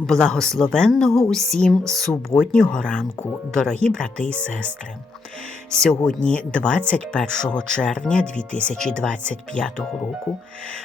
Благословенного усім суботнього ранку, дорогі брати і сестри. Сьогодні, 21 червня 2025 року,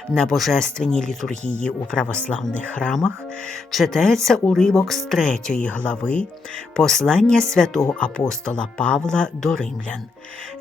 на Божественній літургії у православних храмах читається уривок з третьої глави Послання святого апостола Павла до римлян,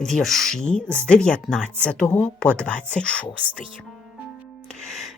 вірші з 19 по 26.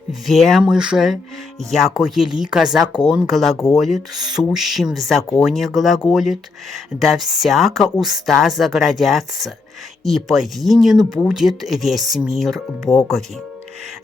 Вемы же, яко елика закон глаголит, сущим в законе глаголит, да всяко уста заградятся, и повинен будет весь мир Богови.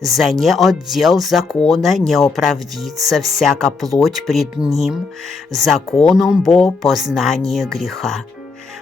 За неотдел закона не оправдится всяка плоть пред ним, законом бо познание греха.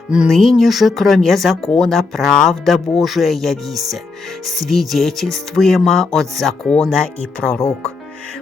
Ныне же, кроме закона, правда Божия явися, свидетельствуема от закона и пророк.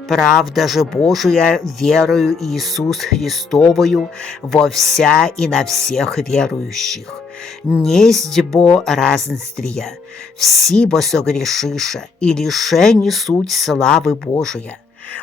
Правда же Божия верою Иисус Христовою во вся и на всех верующих. Несть бо разнствия, всі бо согрешиша, и лишени суть славы Божия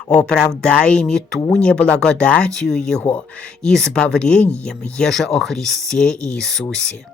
оправдаем и туне благодатью Его, избавлением, еже о Христе Иисусе.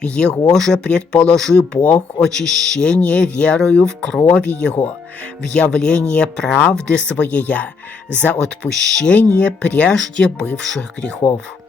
Его же предположи Бог очищение верою в крови Его, в явление правды Своя за отпущение прежде бывших грехов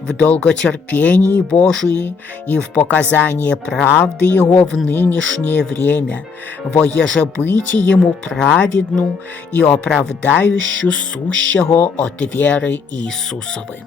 в долготерпении Божии и в показании правды Его в нынешнее время, во ежебыти Ему праведну и оправдающую сущего от веры Ісусови.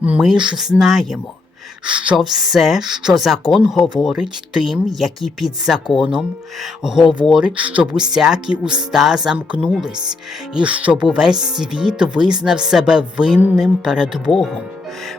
Ми ж знаємо, що все, що закон говорить тим, які під законом, говорить, щоб усякі уста замкнулись, і щоб увесь світ визнав себе винним перед Богом,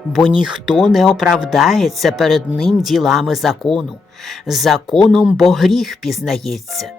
бо ніхто не оправдається перед ним ділами закону, законом бо гріх пізнається.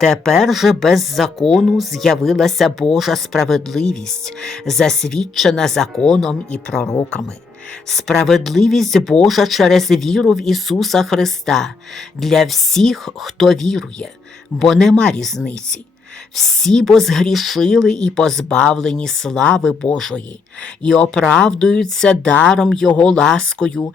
Тепер же без закону з'явилася Божа справедливість, засвідчена законом і пророками справедливість Божа через віру в Ісуса Христа для всіх, хто вірує, бо нема різниці. Всі бо згрішили і позбавлені слави Божої, і оправдуються даром Його ласкою,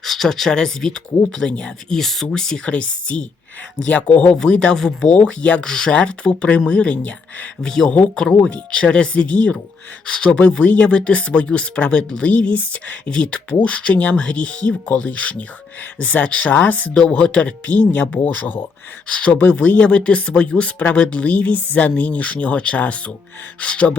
що через відкуплення в Ісусі Христі якого видав Бог як жертву примирення в Його крові через віру, щоби виявити свою справедливість відпущенням гріхів колишніх, за час довготерпіння Божого, щоби виявити свою справедливість за нинішнього часу, щоб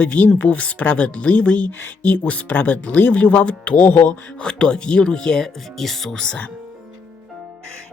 він був справедливий і усправедливлював того, хто вірує в Ісуса.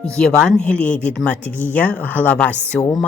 Євангеліє від Матвія, глава 7,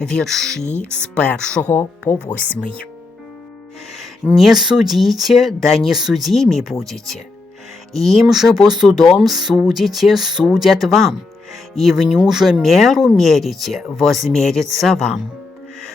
вірші з 1 по 8. Не судите, да не судимі будете. Им же бо судом судите, судят вам, и в ню же меру мерите, возмерится вам.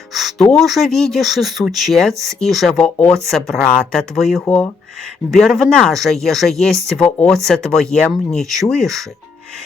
Что же видишь и сучец, и же во оце брата твоего? Бервна же, еже есть во оце твоем, не чуешь?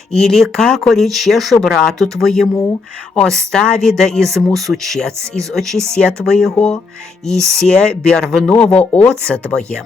Или како речешь брату твоему, остави да изму сучец из очисе твоего, и се бервново отца твоем.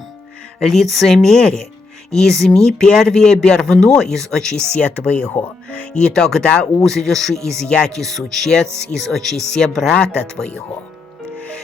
Лицемере, изми первее бервно из очисе твоего, и тогда узришь изъяти сучец из очисе брата твоего.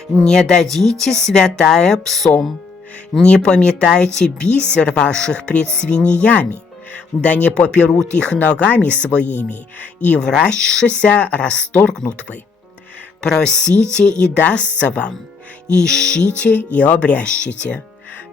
Не дадите святая псом, не пометайте бисер ваших пред свиньями, да не поперут их ногами своими, и вращися расторгнут вы. Просите, и дастся вам, ищите, и обрящите,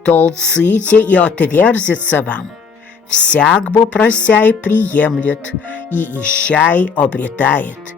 толците, и отверзится вам. Всяк бо просяй приемлет, і іщай обрітает.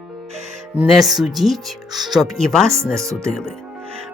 Не судіть, щоб і вас не судили,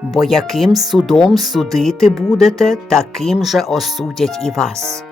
бо яким судом судити будете, таким же осудять і вас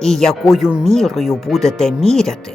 і якою мірою будете міряти,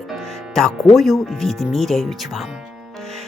такою відміряють вам.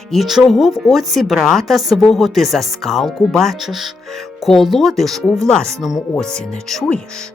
І чого в оці брата свого ти за скалку бачиш, колодиш у власному оці не чуєш?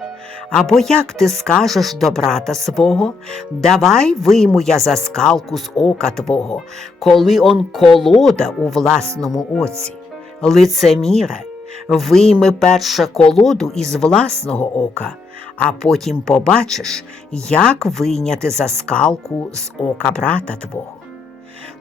Або як ти скажеш до брата свого, давай вийму я за скалку з ока твого, коли он колода у власному оці, лицеміре, Вийми перше колоду із власного ока, а потім побачиш, як вийняти заскалку з ока брата твого.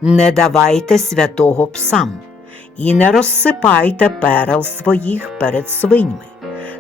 Не давайте святого псам і не розсипайте перел своїх перед свиньми,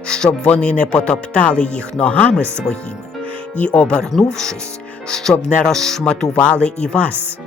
щоб вони не потоптали їх ногами своїми і, обернувшись, щоб не розшматували і вас.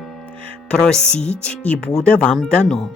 Просіть, і буде вам дано.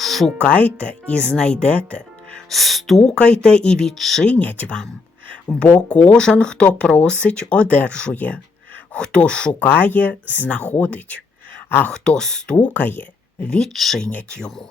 Шукайте і знайдете, стукайте і відчинять вам, бо кожен, хто просить, одержує, хто шукає, знаходить, а хто стукає, відчинять йому.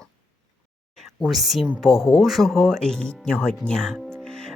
Усім погожого літнього дня,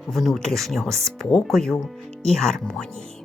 внутрішнього спокою і гармонії.